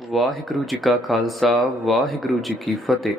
ਵਾਹਿਗੁਰੂ ਜੀ ਕਾ ਖਾਲਸਾ, ਵਾਹਿਗੁਰੂ ਜੀ ਕੀ ਫਤਿਹ।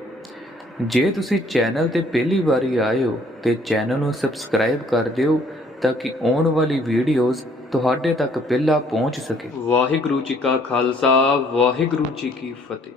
ਜੇ ਤੁਸੀਂ ਚੈਨਲ ਤੇ ਪਹਿਲੀ ਵਾਰੀ ਆਏ ਹੋ ਤੇ ਚੈਨਲ ਨੂੰ ਸਬਸਕ੍ਰਾਈਬ ਕਰ ਦਿਓ ਤਾਂ ਕਿ ਆਉਣ ਵਾਲੀ ਵੀਡੀਓਜ਼ ਤੁਹਾਡੇ ਤੱਕ ਪਹਿਲਾਂ ਪਹੁੰਚ ਸਕੇ। ਵਾਹਿਗੁਰੂ ਜੀ ਕਾ ਖਾਲਸਾ, ਵਾਹਿਗੁਰੂ ਜੀ ਕੀ ਫਤਿਹ।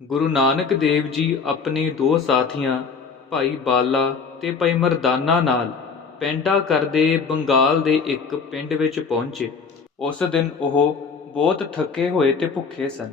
ਗੁਰੂ ਨਾਨਕ ਦੇਵ ਜੀ ਆਪਣੇ ਦੋ ਸਾਥੀਆਂ, ਭਾਈ ਬਾਲਾ ਤੇ ਭਾਈ ਮਰਦਾਨਾ ਨਾਲ ਪੈਂਡਾ ਕਰਦੇ ਬੰਗਾਲ ਦੇ ਇੱਕ ਪਿੰਡ ਵਿੱਚ ਪਹੁੰਚੇ। ਉਸ ਦਿਨ ਉਹ ਬਹੁਤ ਥੱਕੇ ਹੋਏ ਤੇ ਭੁੱਖੇ ਸਨ।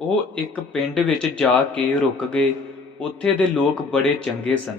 ਉਹ ਇੱਕ ਪਿੰਡ ਵਿੱਚ ਜਾ ਕੇ ਰੁਕ ਗਏ। ਉੱਥੇ ਦੇ ਲੋਕ ਬੜੇ ਚੰਗੇ ਸਨ।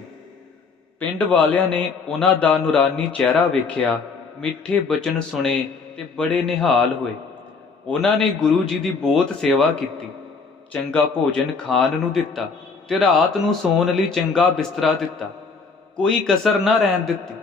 ਪਿੰਡ ਵਾਲਿਆਂ ਨੇ ਉਹਨਾਂ ਦਾ ਨੂਰਾਨੀ ਚਿਹਰਾ ਵੇਖਿਆ, ਮਿੱਠੇ ਬਚਨ ਸੁਣੇ ਤੇ ਬੜੇ ਨਿਹਾਲ ਹੋਏ। ਉਹਨਾਂ ਨੇ ਗੁਰੂ ਜੀ ਦੀ ਬਹੁਤ ਸੇਵਾ ਕੀਤੀ। ਚੰਗਾ ਭੋਜਨ ਖਾਣ ਨੂੰ ਦਿੱਤਾ ਤੇ ਰਾਤ ਨੂੰ ਸੌਣ ਲਈ ਚੰਗਾ ਬਿਸਤਰਾ ਦਿੱਤਾ। ਕੋਈ ਕਸਰ ਨਾ ਰਹਿਣ ਦਿੱਤੀ।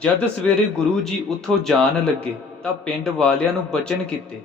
ਜਦ ਸਵੇਰੇ ਗੁਰੂ ਜੀ ਉੱਥੋਂ ਜਾਣ ਲੱਗੇ ਤਾਂ ਪਿੰਡ ਵਾਲਿਆਂ ਨੂੰ ਬਚਨ ਕੀਤੇ।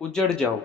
ਉਜੜ ਜਾਓ।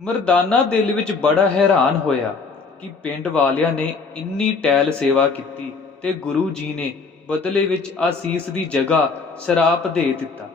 ਮਰਦਾਨਾ ਦਿਲ ਵਿੱਚ ਬੜਾ ਹੈਰਾਨ ਹੋਇਆ ਕਿ ਪਿੰਡ ਵਾਲਿਆਂ ਨੇ ਇੰਨੀ ਟੈਲ ਸੇਵਾ ਕੀਤੀ ਤੇ ਗੁਰੂ ਜੀ ਨੇ ਬਦਲੇ ਵਿੱਚ ਆਸੀਸ ਦੀ ਜਗ੍ਹਾ ਸ਼ਰਾਪ ਦੇ ਦਿੱਤਾ।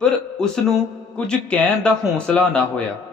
ਪਰ ਉਸ ਨੂੰ ਕੁਝ ਕਹਿਣ ਦਾ ਹੌਸਲਾ ਨਾ ਹੋਇਆ।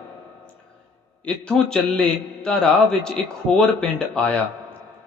ਇੱਥੋਂ ਚੱਲੇ ਤਾਂ ਰਾਹ ਵਿੱਚ ਇੱਕ ਹੋਰ ਪਿੰਡ ਆਇਆ।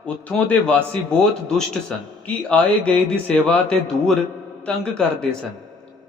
ਉੱਥੋਂ ਦੇ ਵਾਸੀ ਬਹੁਤ ਦੁਸ਼ਟ ਸਨ ਕਿ ਆਏ ਗਏ ਦੀ ਸੇਵਾ ਤੇ ਦੂਰ ਤੰਗ ਕਰਦੇ ਸਨ।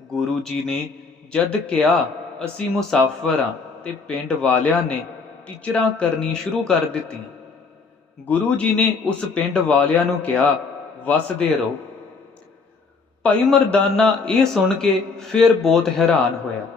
ਗੁਰੂ ਜੀ ਨੇ ਜਦ ਕਿਹਾ ਅਸੀਂ ਮੁਸਾਫਰ ਹਾਂ ਤੇ ਪਿੰਡ ਵਾਲਿਆਂ ਨੇ ਟੀਚਰਾਂ ਕਰਨੀ ਸ਼ੁਰੂ ਕਰ ਦਿੱਤੀ। ਗੁਰੂ ਜੀ ਨੇ ਉਸ ਪਿੰਡ ਵਾਲਿਆਂ ਨੂੰ ਕਿਹਾ, ਵਸਦੇ ਰਹੋ। ਭਾਈ ਮਰਦਾਨਾ ਇਹ ਸੁਣ ਕੇ ਫਿਰ ਬਹੁਤ ਹੈਰਾਨ ਹੋਇਆ।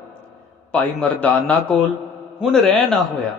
ਭਾਈ ਮਰਦਾਨਾ ਕੋਲ ਹੁਣ ਰਹਿ ਨਾ ਹੋਇਆ।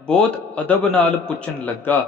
ਬਹੁਤ ਅਦਬ ਨਾਲ ਪੁੱਛਣ ਲੱਗਾ,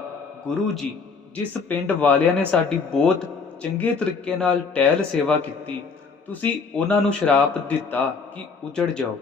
ਗੁਰੂ ਜੀ, ਜਿਸ ਪਿੰਡ ਵਾਲਿਆਂ ਨੇ ਸਾਡੀ ਬਹੁਤ ਚੰਗੇ ਤਰੀਕੇ ਨਾਲ ਟਹਿਲ ਸੇਵਾ ਕੀਤੀ, ਤੁਸੀਂ ਉਹਨਾਂ ਨੂੰ ਸ਼ਰਾਪ ਦਿੱਤਾ ਕਿ ਉਜੜ ਜਾਓ?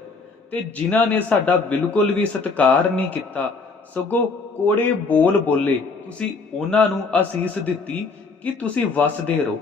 ਤੇ ਜਿਨ੍ਹਾਂ ਨੇ ਸਾਡਾ ਬਿਲਕੁਲ ਵੀ ਸਤਿਕਾਰ ਨਹੀਂ ਕੀਤਾ, ਸਗੋਂ ਕੋੜੇ ਬੋਲ ਬੋਲੇ, ਤੁਸੀਂ ਉਹਨਾਂ ਨੂੰ ਅਸੀਸ ਦਿੱਤੀ ਕਿ ਤੁਸੀਂ ਵਸਦੇ ਰਹੋ।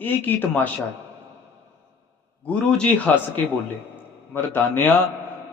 ਇਹ ਕੀ ਤਮਾਸ਼ਾ ਹੈ? ਗੁਰੂ ਜੀ ਹੱਸ ਕੇ ਬੋਲੇ, ਮਰਦਾਨਿਆ,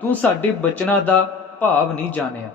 ਤੂੰ ਸਾਡੇ ਬਚਨਾਂ ਦਾ ਭਾਵ ਨਹੀਂ ਜਾਣਿਆ।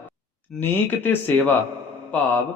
ਨੇਕ ਤੇ ਸੇਵਾ, ਭਾਵ,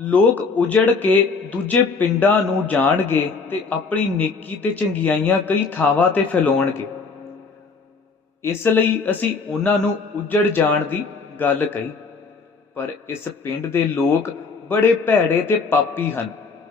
ਲੋਕ ਉਜੜ ਕੇ ਦੂਜੇ ਪਿੰਡਾਂ ਨੂੰ ਜਾਣਗੇ ਤੇ ਆਪਣੀ ਨੇਕੀ ਤੇ ਚੰਗਿਆਈਆਂ ਕਈ ਥਾਵਾਂ ਤੇ ਫੈਲਾਉਣਗੇ। ਇਸ ਲਈ ਅਸੀਂ ਉਹਨਾਂ ਨੂੰ ਉੱਜੜ ਜਾਣ ਦੀ ਗੱਲ ਕਹੀ। ਪਰ ਇਸ ਪਿੰਡ ਦੇ ਲੋਕ ਬੜੇ ਭੈੜੇ ਤੇ ਪਾਪੀ ਹਨ।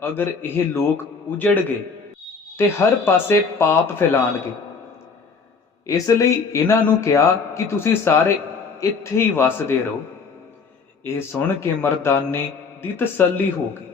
ਅਗਰ ਇਹ ਲੋਕ ਉਜੜ ਗਏ ਤੇ ਹਰ ਪਾਸੇ ਪਾਪ ਫੈਲਾਣਗੇ। ਇਸ ਲਈ ਇਹਨਾਂ ਨੂੰ ਕਿਹਾ ਕਿ ਤੁਸੀਂ ਸਾਰੇ ਇੱਥੇ ਹੀ ਵਸਦੇ ਰਹੋ। ਇਹ ਸੁਣ ਕੇ ਮਰਦਾਨੇ ਦੀ ਤਸੱਲੀ ਹੋ ਗਈ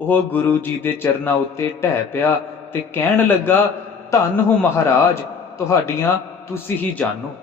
ਉਹ ਗੁਰੂ ਜੀ ਦੇ ਚਰਨਾਂ ਉੱਤੇ ਢਹਿ ਪਿਆ ਤੇ ਕਹਿਣ ਲੱਗਾ, ਧੰਨ ਹੋ ਮਹਾਰਾਜ, ਤੁਹਾਡੀਆਂ ਤੁਸੀਂ ਹੀ ਜਾਣੋ।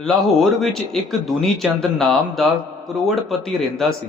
ਲਾਹੌਰ ਵਿੱਚ ਇੱਕ ਦੁਨੀ ਚੰਦ ਨਾਮ ਦਾ ਕਰੋੜਪਤੀ ਰਹਿੰਦਾ ਸੀ।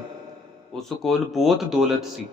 ਉਸ ਕੋਲ ਬਹੁਤ ਦੌਲਤ ਸੀ।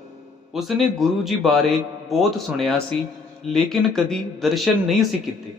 ਉਸਨੇ ਗੁਰੂ ਜੀ ਬਾਰੇ ਬਹੁਤ ਸੁਣਿਆ ਸੀ, ਲੇਕਿਨ ਕਦੀ ਦਰਸ਼ਨ ਨਹੀਂ ਸੀ ਕੀਤੇ।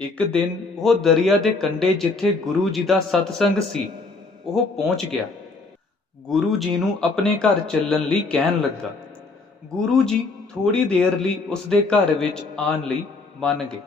ਇੱਕ ਦਿਨ ਉਹ ਦਰਿਆ ਦੇ ਕੰਢੇ ਜਿੱਥੇ ਗੁਰੂ ਜੀ ਦਾ ਸਤਸੰਗ ਸੀ, ਉਹ ਪਹੁੰਚ ਗਿਆ। ਗੁਰੂ ਜੀ ਨੂੰ ਆਪਣੇ ਘਰ ਚੱਲਣ ਲਈ ਕਹਿਣ ਲੱਗਾ। ਗੁਰੂ ਜੀ ਥੋੜੀ ਦੇਰ ਲਈ ਉਸ ਦੇ ਘਰ ਵਿੱਚ ਆਉਣ ਲਈ ਮੰਨ ਗਏ।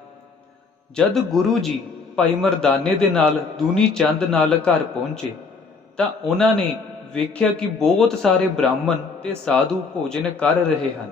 ਜਦ ਗੁਰੂ ਜੀ ਭਾਈ ਮਰਦਾਨੇ ਦੇ ਨਾਲ ਦੂਨੀ ਚੰਦ ਨਾਲ ਘਰ ਪਹੁੰਚੇ, ਤਾਂ ਉਹਨਾਂ ਨੇ ਵੇਖਿਆ ਕਿ ਬਹੁਤ ਸਾਰੇ ਬ੍ਰਾਹਮਣ ਤੇ ਸਾਧੂ ਭੋਜਨ ਕਰ ਰਹੇ ਹਨ।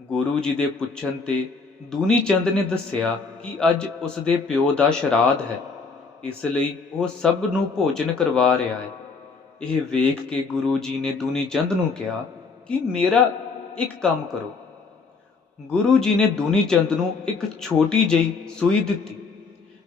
ਗੁਰੂ ਜੀ ਦੇ ਪੁੱਛਣ ਤੇ ਦੂਨੀ ਚੰਦ ਨੇ ਦੱਸਿਆ ਕਿ ਅੱਜ ਉਸ ਦੇ ਪਿਓ ਦਾ ਸ਼ਰਾਧ ਹੈ, ਇਸ ਲਈ ਉਹ ਸਭ ਨੂੰ ਭੋਜਨ ਕਰਵਾ ਰਿਹਾ ਹੈ। ਇਹ ਵੇਖ ਕੇ ਗੁਰੂ ਜੀ ਨੇ ਦੂਨੀ ਚੰਦ ਨੂੰ ਕਿਹਾ ਕਿ ਮੇਰਾ ਇੱਕ ਕੰਮ ਕਰੋ। ਗੁਰੂ ਜੀ ਨੇ ਦੂਨੀ ਚੰਦ ਨੂੰ ਇੱਕ ਛੋਟੀ ਜਿਹੀ ਸੂਈ ਦਿੱਤੀ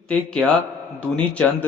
ਤੇ ਕਿਹਾ, ਦੂਨੀ ਚੰਦ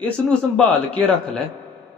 ਇਸ ਨੂੰ ਸੰਭਾਲ ਕੇ ਰੱਖ ਲੈ।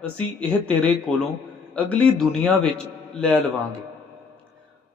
ਅਸੀਂ ਇਹ ਤੇਰੇ ਕੋਲੋਂ ਅਗਲੀ ਦੁਨੀਆ ਵਿੱਚ ਲੈ ਲਵਾਂਗੇ।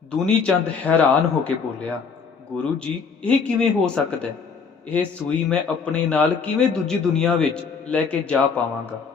ਦੂਨੀ ਚੰਦ ਹੈਰਾਨ ਹੋ ਕੇ ਬੋਲਿਆ, ਗੁਰੂ ਜੀ, ਇਹ ਕਿਵੇਂ ਹੋ ਸਕਦਾ ਹੈ? ਇਹ ਸੂਈ ਮੈਂ ਆਪਣੇ ਨਾਲ ਕਿਵੇਂ ਦੂਜੀ ਦੁਨੀਆ ਵਿੱਚ ਲੈ ਕੇ ਜਾ ਪਾਵਾਂਗਾ?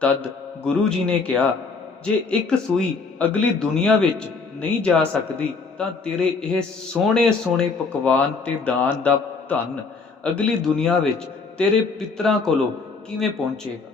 ਤਦ ਗੁਰੂ ਜੀ ਨੇ ਕਿਹਾ, ਜੇ ਇੱਕ ਸੂਈ ਅਗਲੀ ਦੁਨੀਆ ਵਿੱਚ ਨਹੀਂ ਜਾ ਸਕਦੀ, ਤਾਂ ਤੇਰੇ ਇਹ ਸੋਹਣੇ ਸੋਹਣੇ ਪਕਵਾਨ ਤੇ ਦਾਨ ਦਾ ਧਨ ਅਗਲੀ ਦੁਨੀਆ ਵਿੱਚ ਤੇਰੇ ਪਿਤਰਾਂ ਕੋਲੋਂ ਕਿਵੇਂ ਪਹੁੰਚੇਗਾ?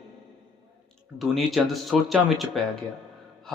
ਦੁਨੀ ਚੰਦ ਸੋਚਾਂ ਵਿੱਚ ਪੈ ਗਿਆ।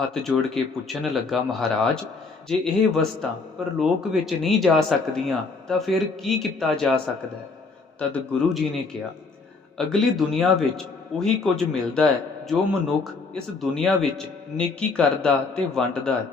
ਹੱਥ ਜੋੜ ਕੇ ਪੁੱਛਣ ਲੱਗਾ, ਮਹਾਰਾਜ, ਜੇ ਇਹ ਵਸਤਾਂ ਪਰਲੋਕ ਵਿੱਚ ਨਹੀਂ ਜਾ ਸਕਦੀਆਂ, ਤਾਂ ਫਿਰ ਕੀ ਕੀਤਾ ਜਾ ਸਕਦਾ ਹੈ? ਤਦ ਗੁਰੂ ਜੀ ਨੇ ਕਿਹਾ, ਅਗਲੀ ਦੁਨੀਆ ਵਿੱਚ ਉਹੀ ਕੁਝ ਮਿਲਦਾ ਹੈ ਜੋ ਮਨੁੱਖ ਇਸ ਦੁਨੀਆ ਵਿੱਚ ਨੇਕੀ ਕਰਦਾ ਤੇ ਵੰਡਦਾ ਹੈ।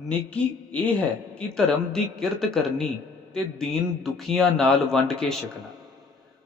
ਨੇਕੀ ਇਹ ਹੈ ਕਿ ਧਰਮ ਦੀ ਕਿਰਤ ਕਰਨੀ ਤੇ ਦੀਨ ਦੁਖੀਆਂ ਨਾਲ ਵੰਡ ਕੇ ਛਕਣਾ।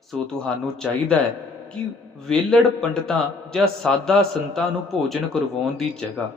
ਸੋ ਤੁਹਾਨੂੰ ਚਾਹੀਦਾ ਹੈ ਕਿ ਵੇਲੜ ਪੰਡਤਾਂ ਜਾਂ ਸਾਦਾ ਸੰਤਾਂ ਨੂੰ ਭੋਜਨ ਕਰਵਾਉਣ ਦੀ ਜਗ੍ਹਾ,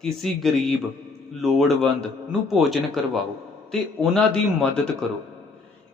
ਕਿਸੇ ਗਰੀਬ, ਲੋੜਵੰਦ ਨੂੰ ਭੋਜਨ ਕਰਵਾਓ ਤੇ ਉਹਨਾਂ ਦੀ ਮਦਦ ਕਰੋ।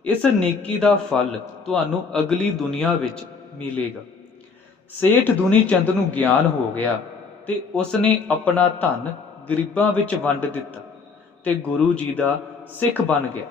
ਇਸ ਨੇਕੀ ਦਾ ਫਲ ਤੁਹਾਨੂੰ ਅਗਲੀ ਦੁਨੀਆ ਵਿੱਚ ਮਿਲੇਗਾ। ਸੇਠ ਦੁਨੀ ਚੰਦ ਨੂੰ ਗਿਆਨ ਹੋ ਗਿਆ ਤੇ ਉਸਨੇ ਆਪਣਾ ਧਨ ਗਰੀਬਾਂ ਵਿੱਚ ਵੰਡ ਦਿੱਤਾ ਤੇ ਗੁਰੂ ਜੀ ਦਾ ਸਿੱਖ ਬਣ ਗਿਆ।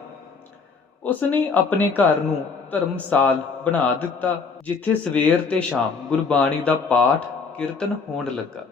ਉਸਨੇ ਆਪਣੇ ਘਰ ਨੂੰ ਧਰਮਸਾਲ ਬਣਾ ਦਿੱਤਾ, ਜਿੱਥੇ ਸਵੇਰ ਤੇ ਸ਼ਾਮ ਗੁਰਬਾਣੀ ਦਾ ਪਾਠ, ਕੀਰਤਨ ਹੋਣ ਲੱਗਾ।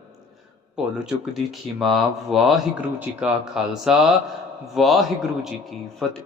ਭੁੱਲ ਚੁੱਕ ਦੀ ਖਿਮਾ, ਵਾਹਿਗੁਰੂ ਜੀ ਕਾ ਖਾਲਸਾ, ਵਾਹਿਗੁਰੂ ਜੀ ਕੀ ਫਤਿਹ।